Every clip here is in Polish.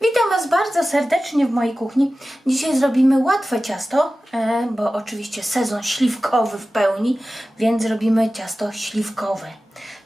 Witam Was bardzo serdecznie w mojej kuchni. Dzisiaj zrobimy łatwe ciasto, e, bo oczywiście sezon śliwkowy w pełni, więc zrobimy ciasto śliwkowe.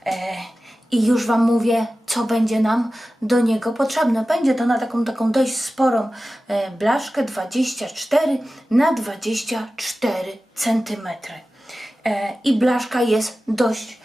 E, I już Wam mówię, co będzie nam do niego potrzebne. Będzie to na taką, taką dość sporą e, blaszkę 24 na 24 centymetry. E, i blaszka jest dość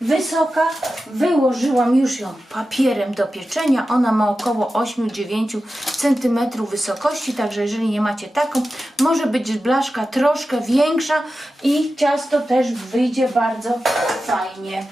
wysoka. Wyłożyłam już ją papierem do pieczenia. Ona ma około 8-9 cm wysokości, także jeżeli nie macie taką, może być blaszka troszkę większa i ciasto też wyjdzie bardzo fajnie.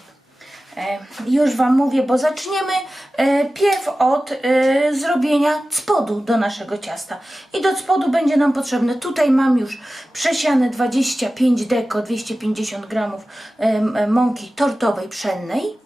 E, Już Wam mówię, bo zaczniemy e, pierw od e, zrobienia spodu do naszego ciasta. I do spodu będzie nam potrzebne, tutaj mam już przesiane 25 deko, 250 gramów e, m, mąki tortowej pszennej.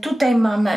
Tutaj mam,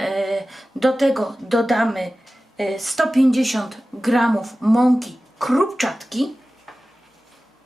do tego dodamy e, 150 gramów mąki krupczatki.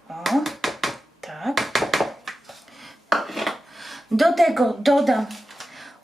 O, tak. Do tego dodam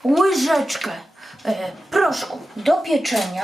łyżeczkę e, proszku do pieczenia.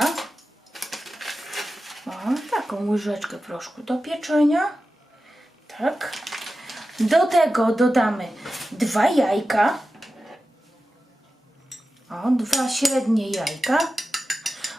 O, taką łyżeczkę proszku do pieczenia. Tak. Do tego dodamy dwa jajka. O, dwa średnie jajka.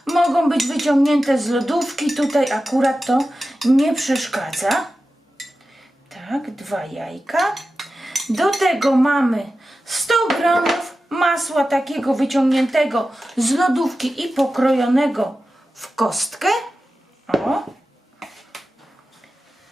Mogą być wyciągnięte z lodówki. Tutaj akurat to nie przeszkadza. Tak, dwa jajka. Do tego mamy 100 gramów masła takiego wyciągniętego z lodówki i pokrojonego w kostkę. O.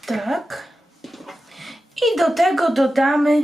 Tak. I do tego dodamy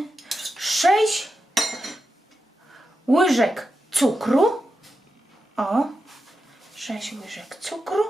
6 łyżek cukru. O. 6 łyżek cukru.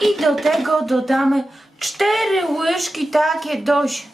I do tego dodamy 4 łyżki takie dość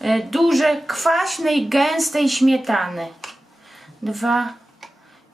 e, duże kwaśnej, gęstej śmietany. Dwa,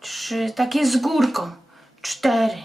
trzy, takie z górką. Cztery.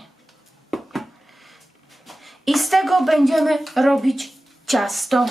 I z tego będziemy robić ciasto.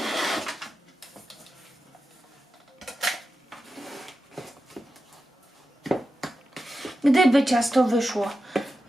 Gdyby ciasto wyszło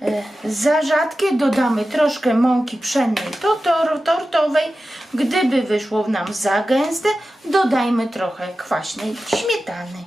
e, za rzadkie, dodamy troszkę mąki pszennej to tor- tortowej. Gdyby wyszło nam za gęste, dodajmy trochę kwaśnej śmietany.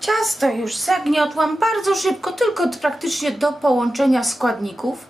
Ciasto już zagniotłam bardzo szybko, tylko praktycznie do połączenia składników.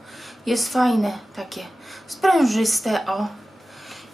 Jest fajne, takie sprężyste, o.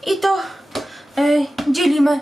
I to e, dzielimy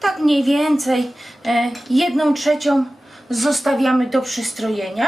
tak mniej więcej e, jedną trzecią zostawiamy do przystrojenia.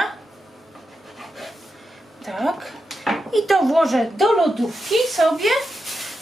Tak. I to włożę do lodówki sobie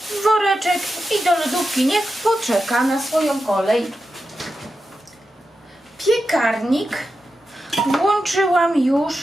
w woreczek i do lodówki niech poczeka na swoją kolej piekarnik włączyłam już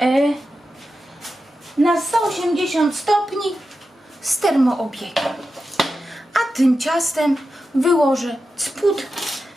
e, na 180 stopni z termoobiegiem. A tym ciastem wyłożę spód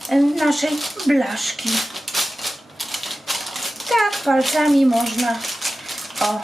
e, naszej blaszki. Tak palcami można o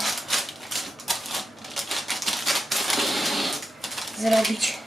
zrobić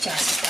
ciasto.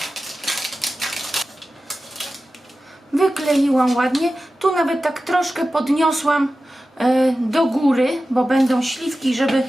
Wykleiłam ładnie. Tu nawet tak troszkę podniosłam e, do góry, bo będą śliwki, żeby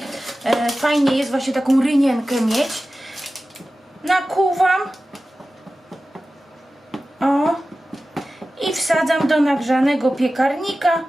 e, fajnie jest właśnie taką rynienkę mieć. Nakuwam. O. I wsadzam do nagrzanego piekarnika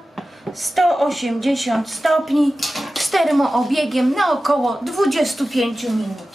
180 stopni z termoobiegiem na około 25 minut.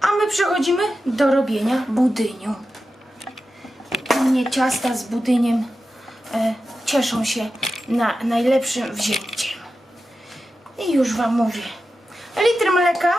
A my przechodzimy do robienia budyniu. Ciasta z budyniem e, cieszą się na najlepszym wzięciem. I już Wam mówię. Litr mleka.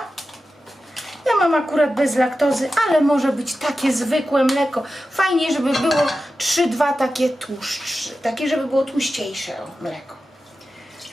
Ja mam akurat bez laktozy, ale może być takie zwykłe mleko. Fajnie, żeby było 3-2 takie tłuszcze, takie, żeby było tłuściejsze o, mleko.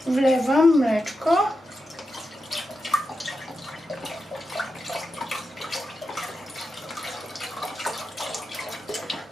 Wlewam mleczko.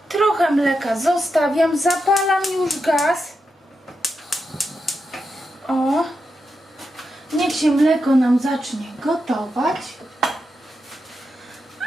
Trochę mleka zostawiam, zapalam już gaz. O, Niech się mleko nam zacznie gotować.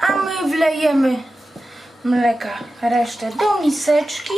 A my wlejemy mleka resztę do miseczki.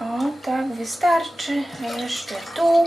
O, tak wystarczy. Resztę tu.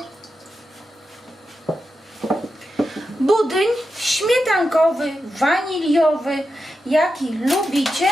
Budyń śmietankowy, waniliowy, jaki lubicie.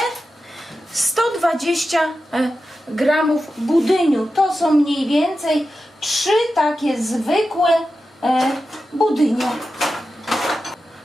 120 e, gramów budyniu. To są mniej więcej trzy takie zwykłe e, budynie.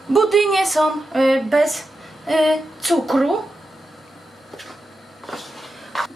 Budynie są e, bez cukru.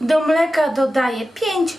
Do mleka dodaję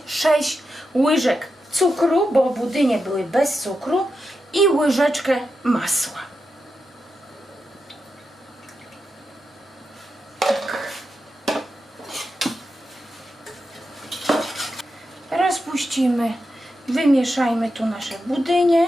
5-6 łyżek cukru, bo budynie były bez cukru i łyżeczkę masła. Tak. Wymieszajmy tu nasze budynie.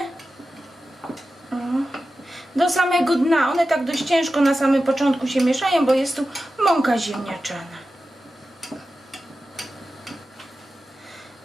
Do samego dna. One tak dość ciężko na samym początku się mieszają, bo jest tu mąka ziemniaczana.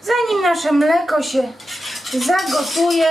Zanim nasze mleko się zagotuje,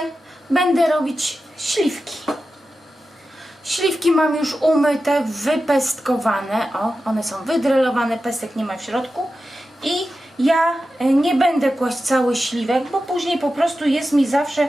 będę robić śliwki. Śliwki mam już umyte, wypestkowane. O, one są wydrelowane, pestek nie ma w środku. I ja e, nie będę kłaść cały śliwek, bo później po prostu jest mi zawsze e,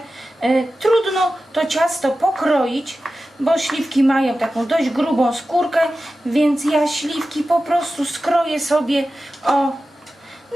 trudno to ciasto pokroić, bo śliwki mają taką dość grubą skórkę, więc ja śliwki po prostu skroję sobie o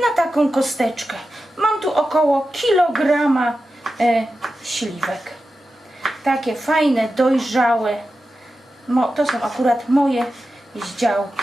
na taką kosteczkę. Mam tu około kilograma e, śliwek. Takie fajne, dojrzałe. To są akurat moje z działki.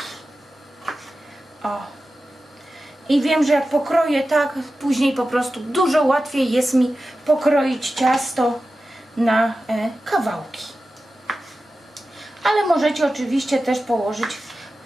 O. I wiem, że jak pokroję tak, później po prostu dużo łatwiej jest mi pokroić ciasto na e, kawałki. Ale możecie oczywiście też położyć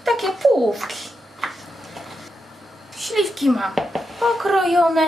takie półówki. Śliwki mam pokrojone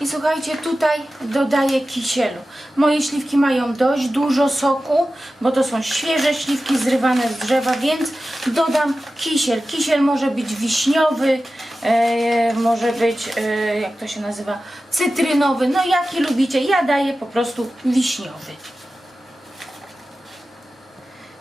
i słuchajcie, tutaj dodaję kisielu. Moje śliwki mają dość dużo soku, bo to są świeże śliwki zrywane z drzewa, więc dodam kisiel. Kisiel może być wiśniowy, e, może być, e, jak to się nazywa, cytrynowy, no jaki lubicie. Ja daję po prostu wiśniowy.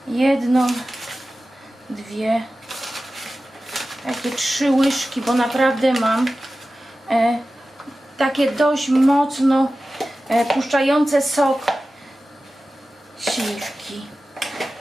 Jedną, dwie, takie trzy łyżki, bo naprawdę mam e, takie dość mocno e, puszczające sok śliwki.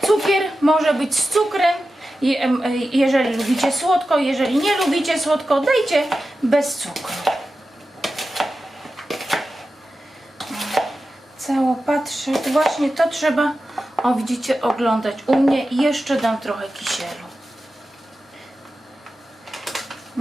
Cukier może być z cukrem, e, jeżeli lubicie słodko, jeżeli nie lubicie słodko, dajcie bez cukru. Cało patrzę, właśnie to trzeba, o widzicie, oglądać. U mnie jeszcze dam trochę kisielu.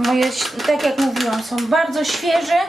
Moje, tak jak mówiłam, są bardzo świeże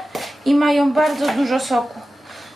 i mają bardzo dużo soku.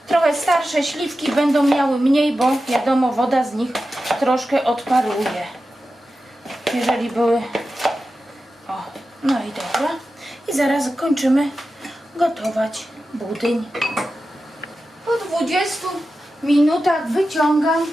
Trochę starsze śliwki będą miały mniej, bo wiadomo, woda z nich troszkę odparuje. Jeżeli były... O, no i dobra. I zaraz kończymy gotować budyń. Po 20 minutach wyciągam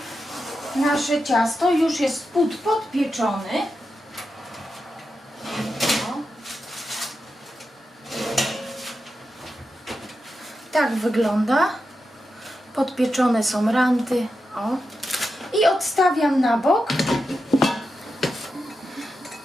nasze ciasto. Już jest spód podpieczony. Tak wygląda. Podpieczone są ranty. O. I odstawiam na bok.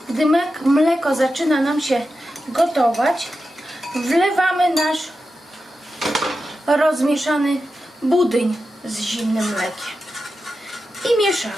Gdy mleko zaczyna nam się gotować, wlewamy nasz rozmieszany budyń z zimnym mlekiem. I mieszamy.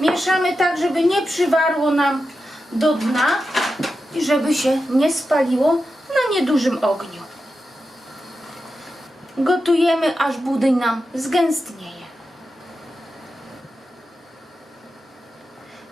Mieszamy tak, żeby nie przywarło nam do dna i żeby się nie spaliło na niedużym ogniu. Gotujemy, aż budyń nam zgęstnieje.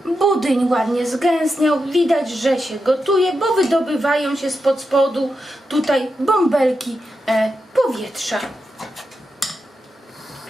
Budyń ładnie zgęstniał, widać, że się gotuje, bo wydobywają się spod spodu tutaj bąbelki e, powietrza.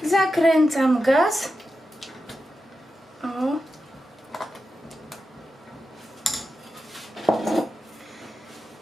Zakręcam gaz. O.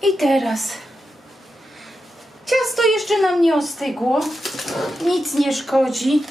I teraz ciasto jeszcze nam nie ostygło, nic nie szkodzi.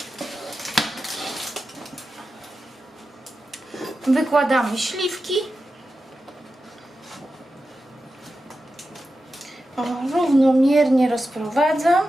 Wykładamy śliwki. O, równomiernie rozprowadzam.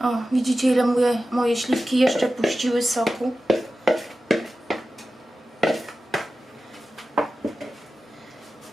O, widzicie ile moje, moje śliwki jeszcze puściły soku.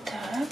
Tak.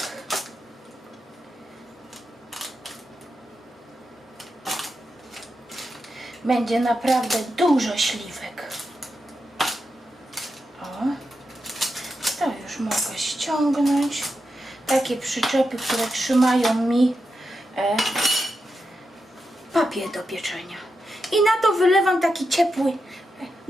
Będzie naprawdę dużo śliwek. O. To już mogę ściągnąć. Takie przyczepy, które trzymają mi e, papier do pieczenia. I na to wylewam taki ciepły,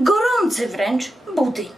gorący wręcz budyń.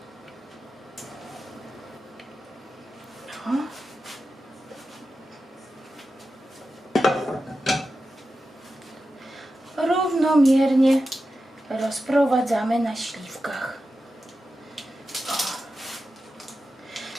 O. Równomiernie rozprowadzamy na śliwkach.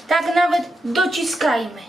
Tak nawet dociskajmy.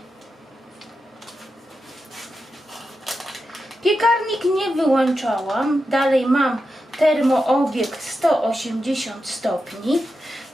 Piekarnik nie wyłączałam. Dalej mam termoobieg 180 stopni,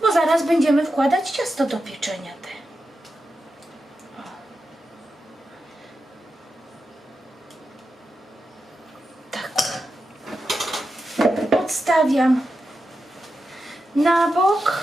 bo zaraz będziemy wkładać ciasto do pieczenia te. Odstawiam na bok.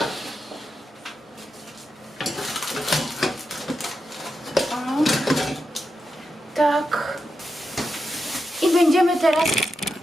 O, tak. I będziemy teraz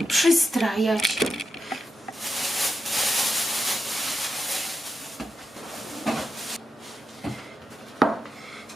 przystrajać.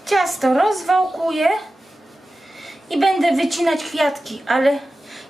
Ciasto rozwałkuję i będę wycinać kwiatki, ale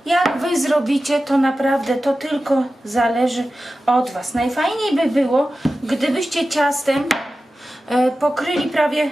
jak wy zrobicie, to naprawdę to tylko zależy od was. Najfajniej by było, gdybyście ciastem e, pokryli prawie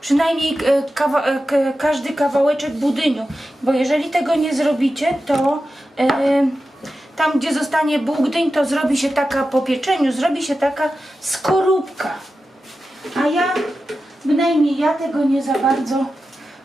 przynajmniej e, kawa, e, każdy kawałeczek budyniu, bo jeżeli tego nie zrobicie, to tam gdzie zostanie budyń, to zrobi się taka po pieczeniu, zrobi się taka skorupka. A ja, bynajmniej ja tego nie za bardzo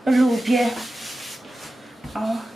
lubię. O.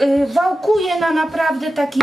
Y, Wałkuję na naprawdę takie,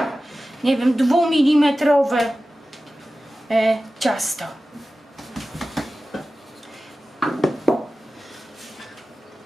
nie wiem, dwumilimetrowe e, ciasto.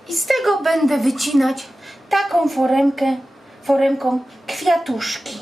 I z tego będę wycinać taką foremkę, foremką kwiatuszki.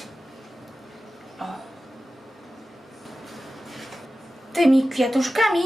O. Tymi kwiatuszkami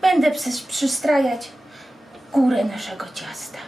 będę przys- przystrajać górę naszego ciasta.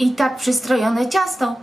I tak przystrojone ciasto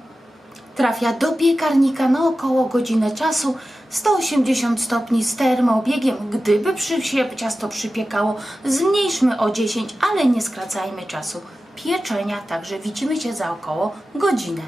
trafia do piekarnika na około godzinę czasu 180 stopni z termoobiegiem. Gdyby się ciasto przypiekało, zmniejszmy o 10, ale nie skracajmy czasu pieczenia, także widzimy się za około godzinę.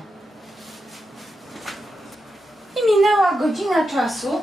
I minęła godzina czasu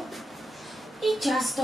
i ciasto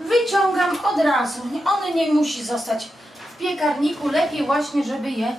wyciągam od razu. Ono nie musi zostać w piekarniku, lepiej właśnie, żeby je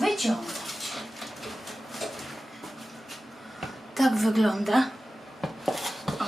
wyciągnąć. Tak wygląda. O.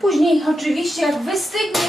Później oczywiście jak wystygnie,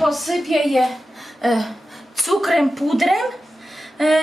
posypię je e, cukrem, pudrem. E,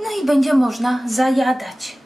no i będzie można zajadać.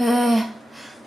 E,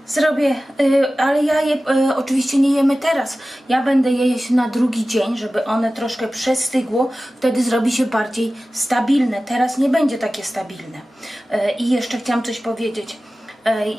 Zrobię, y, ale ja je y, oczywiście nie jemy teraz. Ja będę je jeść na drugi dzień, żeby one troszkę przestygło. Wtedy zrobi się bardziej stabilne. Teraz nie będzie takie stabilne. Y, I jeszcze chciałam coś powiedzieć.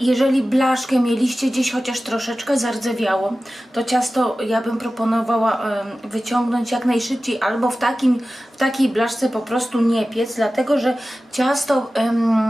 Jeżeli blaszkę mieliście gdzieś chociaż troszeczkę zardzewiało, to ciasto ja bym proponowała wyciągnąć jak najszybciej albo w, takim, w takiej blaszce po prostu nie piec, dlatego że ciasto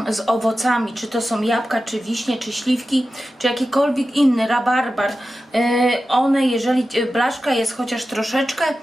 z owocami, czy to są jabłka, czy wiśnie, czy śliwki, czy jakikolwiek inny, rabarbar, y, one jeżeli y, blaszka jest chociaż troszeczkę e,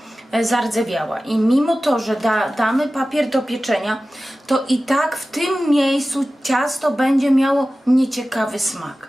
zardzewiała i mimo to, że da, damy papier do pieczenia, to i tak w tym miejscu ciasto będzie miało nieciekawy smak.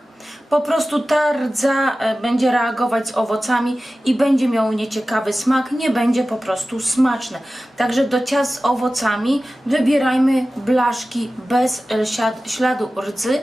Po prostu ta rdza e, będzie reagować z owocami i będzie miało nieciekawy smak, nie będzie po prostu smaczne. Także do ciast z owocami wybierajmy blaszki bez e, śladu rdzy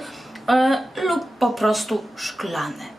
e, lub po prostu szklane.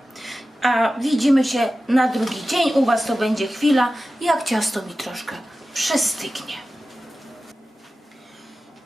A widzimy się na drugi dzień. U Was to będzie chwila, jak ciasto mi troszkę przestygnie.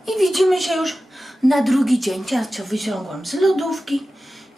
I widzimy się już na drugi dzień. Ciasto wyciągłam z lodówki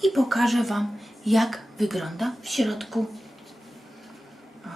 i pokażę Wam, jak wygląda w środku. O.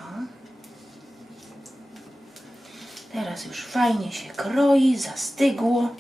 Teraz już fajnie się kroi, zastygło.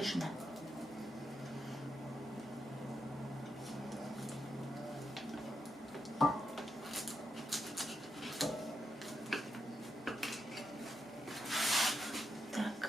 Pyszne. Tak.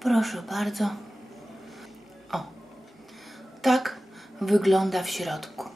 Proszę bardzo. O, tak wygląda w środku.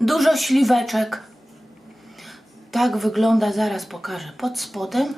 Dużo śliweczek. Tak wygląda, zaraz pokażę pod spodem.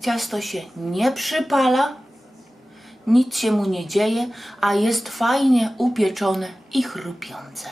Ciasto się nie przypala, nic się mu nie dzieje, a jest fajnie upieczone i chrupiące.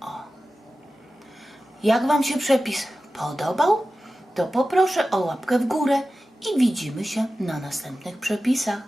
O. Jak Wam się przepis podobał, to poproszę o łapkę w górę i widzimy się na następnych przepisach.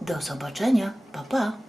Do zobaczenia. Pa, pa.